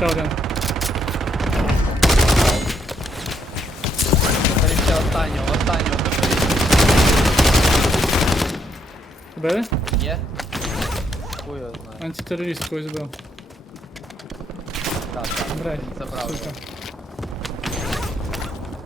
Ще один. Ще останнього, останнього. Били? Є? Хуй його знає. Антитерорист когось збив. Так, так. Він забрав сука. його.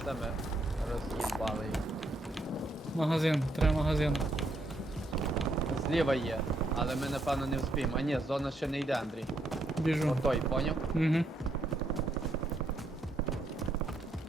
Це ми роз'їбали їх. Магазин, треба магазин. Зліва є, але ми напевно не вспіємо. А ні, зона ще не йде, Андрій. Біжу. Отой, поняв? Угу.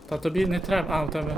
Та тобі не треба. А, у тебе.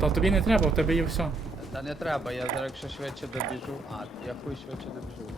Та тобі не треба, у тебе є все. Та не треба, я зараз якщо швидше добіжу. А, я хуй швидше добіжу.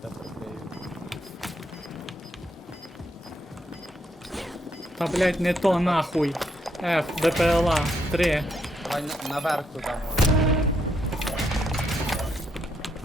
Та прикрию. Та блять, не то нахуй. F, БПЛА, 3. Давай на- наверх туди може.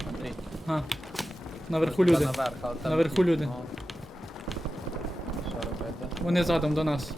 Андрій. А. Наверху люди. Наверх, але там Наверху люди. ну. Що робити? Вони задом до нас.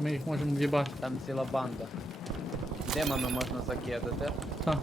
Ми їх можемо в'їбати. Там ціла банда. Димами можна закидати. Та.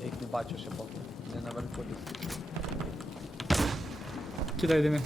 Я їх не бачу ще поки. Не наверху десь. Кидай дими.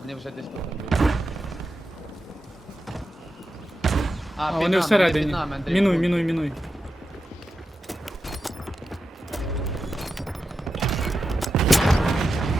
Вони вже десь тут А, під вони нами, всередині. під нами, Андрій, Мінуй, мінуй, мінуй.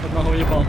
Одного в'їбав.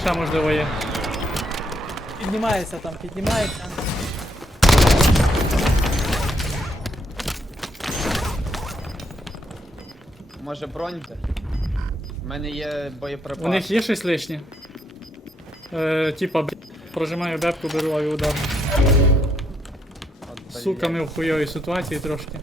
Ще можливо є. Піднімається там, піднімається. Може броньте? У мене є боєприпас. У них є щось лишнє? Е, типа, б... прожимаю бебку, беру авіудар. От. Сука, ми в хуйовій ситуації трошки.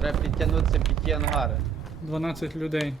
Треба підтягнутися під ті ангари. 12 людей.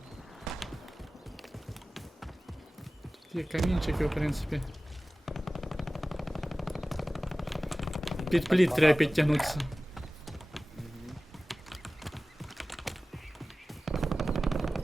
Тут є камінчики, в принципі. Під пліт треба підтягнутися.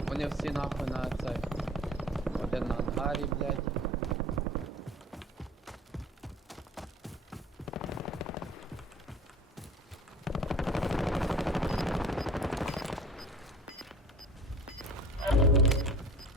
Вони всі нахуй на цей. Один на ангарі, блядь.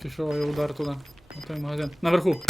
Пішов я удар туди. На той магазин. Наверху.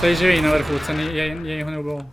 Цей живий наверху, це не я, я його не вбивав.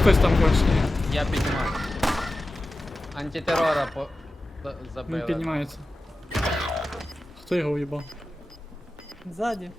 Хтось там? Ні. Я піднімаю. Антитерора по... за- Він забили. піднімається. Хто його уїбав? Ззаді.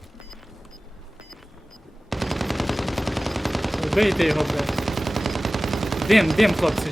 Вбийте його, блядь. Дим, дим, хлопці.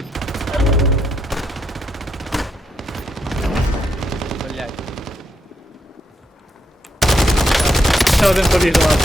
Блядь. Ще один побіг до вас.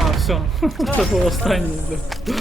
А, все. Це був останній, блядь.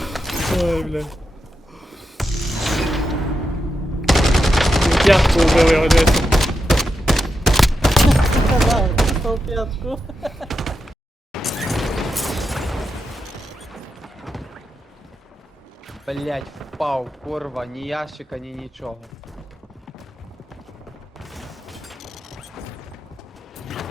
Ой, блядь. П'ятку вбив його десь. Сказав, став п'ятку. Блядь, впав, курва, ні ящика, ні нічого.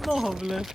Одного, блядь.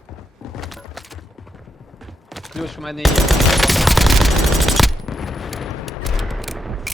Ключ в мене є.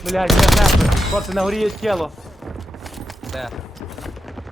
Блядь, не знаю, хлопці, на горі є тіло. Де?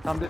Там де.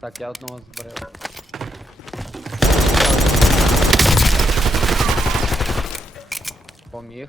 Так, я одного зберив. Поміг.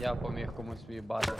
Я поміг комусь в'їбати.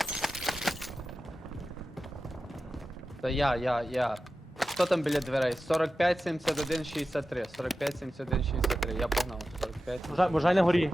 Та я, я, я. Хто там біля дверей? 45, 71, 63. 45, 71, 63. Я погнав. 45, Бажай- бажай на горі.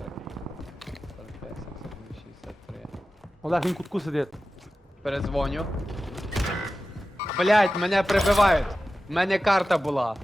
45, 71, 63. Олег, він в кутку сидить. Перезвоню. Блять, мене прибивають. У мене карта була.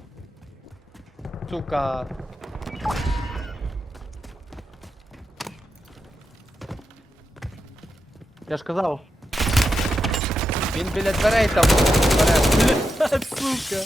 Сука. Я ж казав. Він біля дверей там. Сука.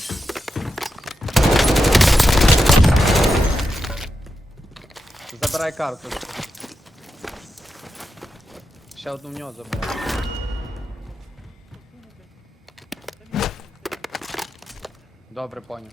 Забирай карту. Ще одну в нього забирай. Добре, понял.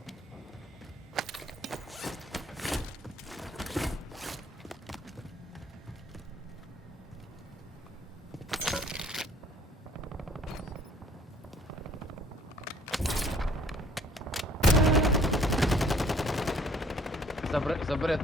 Забери, забери.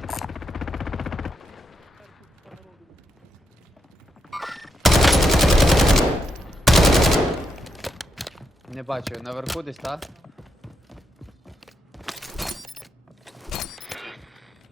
Не бачу, наверху десь, так?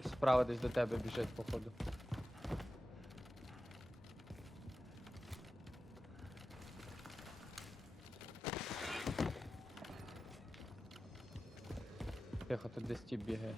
Справа десь до тебе біжить, походу. Тихо, тут десь тіп бігає.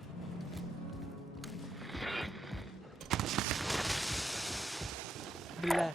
Бля.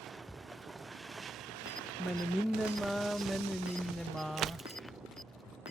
Мене мін нема, мене мін нема.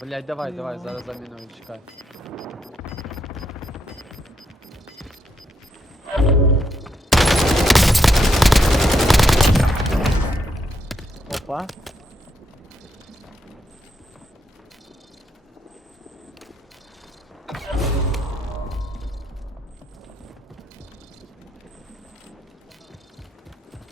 Блять, давай, давай, Ну. зараз заміною чекай. Опа.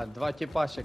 А, два тіпа ще.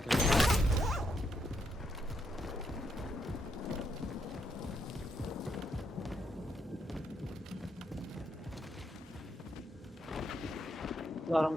Зараз.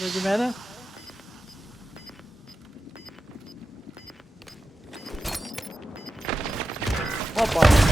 Заді мене? Опа.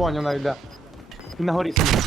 Не поняв навіть де. Він на горі сидить.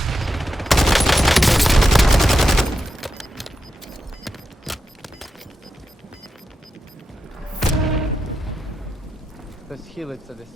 Хтось хилиться десь.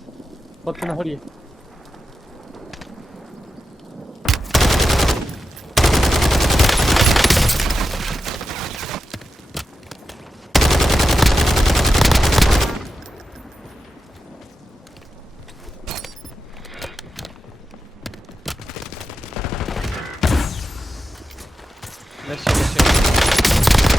Хлопці на горі.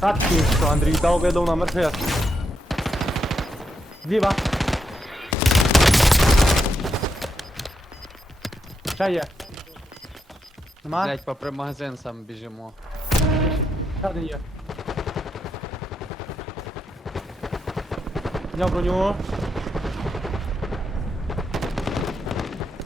Так, що Андрій дав видав на Мерседес. Зліва. Ще є. Нема? Блять, попри магазин сам біжимо. Ще один є. Зняв броню.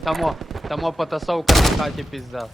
Тамо, тамо потасовка на хаті пізда.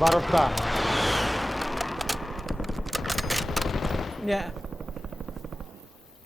Два рожка. Ні.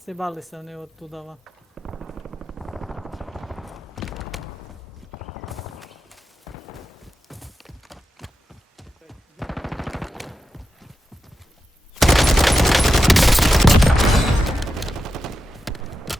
Сибалися вони оттуда.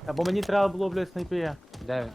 Або мені треба було, блядь, снайпія. Де він?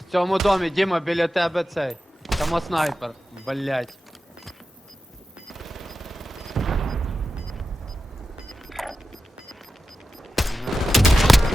В цьому домі, Діма, біля тебе цей. Там снайпер. Блять.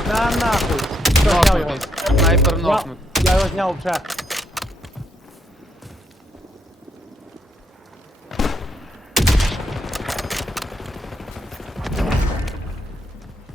На нахуй. Все, зняв його. Нокнутий. Снайпер Я, нокнут. я його зняв вже.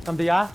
Там де я?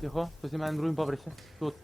Тихо, хтось у мене на другому поверсі. Тут.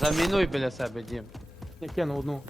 Замінуй біля себе, Дім. Я кинув одну.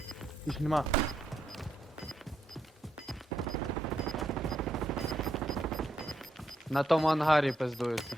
Більше нема. На тому ангарі пиздуються.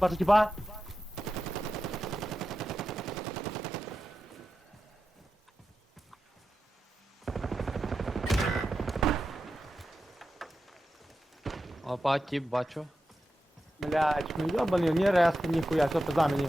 Бачу тіпа. Опа, тіп, бачу. Блять, ну ёбаный, не резко, нихуя, все пизда мені.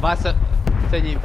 Вася, це ні.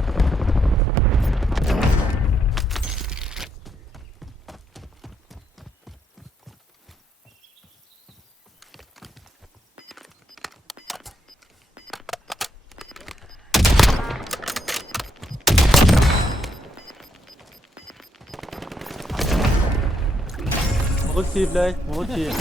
Молодці, блядь, молодці.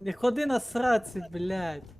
Не ходи на сраці, блядь.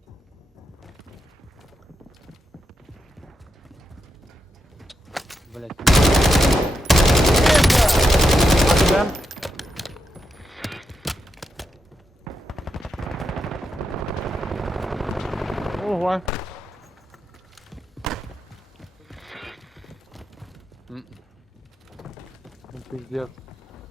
Ну, Пиздец.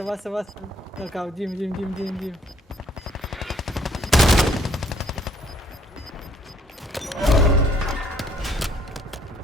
Вася, Вася, Вася. Какав, Дім, Дім, Дім, Дім, Дім.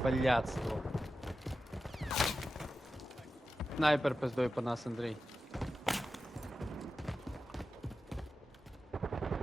Блядство. Снайпер пиздує по нас, Андрій.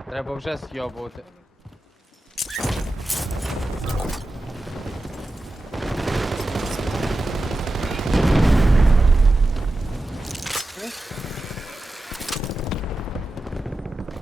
Треба вже сйобувати.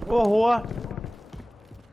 Ого!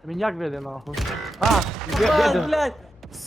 Міняк види нахуй. А, А, блядь!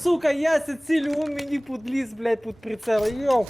Сука, Яся цілю, он мені подліз, блядь, під прицел. Йоп.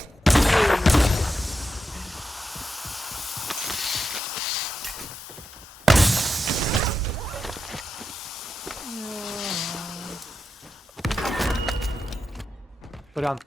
Сорян.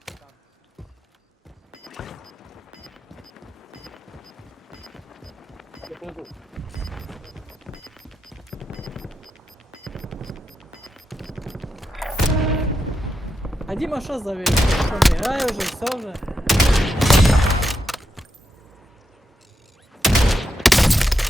А Діма що за вещь? Що не грає вже, все вже?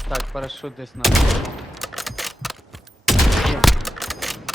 Так, парашут десь на.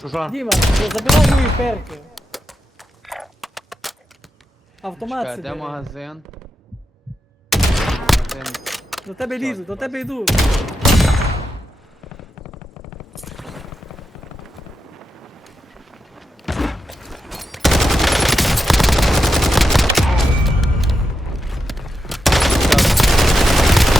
Чужа. Діма, забирай мої перки. Автомат Чекай, собі. де магазин? Магазин. До тебе лізу, до тебе йду.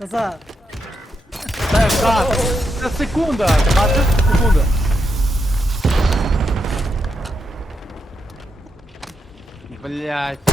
Назад. Це так. Це секунда. Ти бачиш? Секунда. Блять.